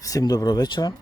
Всім доброго вечора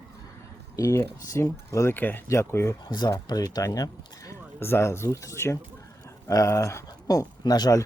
і всім велике дякую за привітання, за зустрічі. Е, ну, на жаль,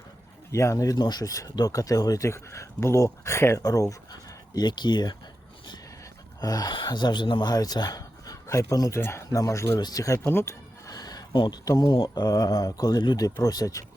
я не відношусь до категорії тих блогерів, які е, завжди намагаються хайпанути на можливості хайпанути. От, тому, е, коли люди просять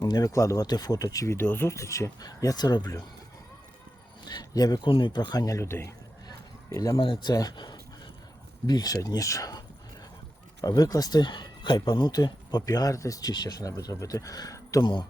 не викладувати фото чи відео зустрічі, я це роблю. Я виконую прохання людей. І для мене це більше, ніж викласти, хайпанути, попіаритись чи ще щось робити. Тому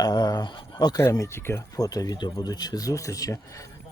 е, окремі тільки фото і відео будуть зустрічі,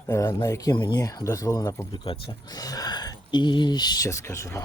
е, на які мені дозволена публікація. І ще скажу вам.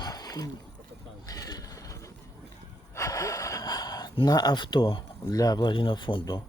На авто для благодійного фонду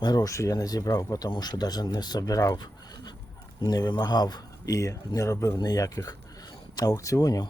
гроші я не зібрав, тому що навіть не збирав, не вимагав і не робив ніяких аукціонів.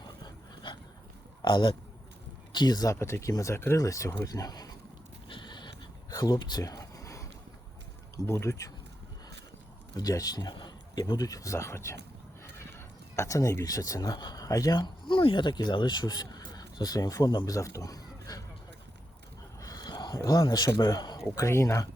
Але ті запити, які ми закрили сьогодні, хлопці будуть вдячні і будуть в захваті. А це найбільша ціна. А я, ну я так і залишусь зі своїм фондом без авто. Головне, щоб Україна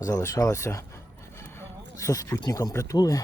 залишалася зі спутником притули,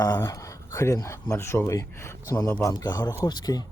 а хрен маршовий з Монобанка Гороховський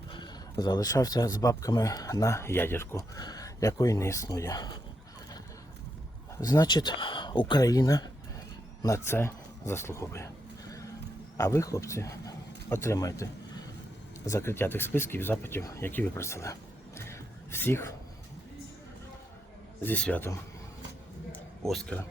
залишався з бабками на ядерку, якої не існує. Значить, Україна на це заслуговує. А ви, хлопці, отримайте закриття тих списків і запитів, які ви просили. Всіх зі святом Оскара.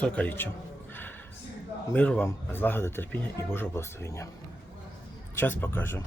40-річчя. Миру вам, злагоди, терпіння і Божого благословення. Час покаже.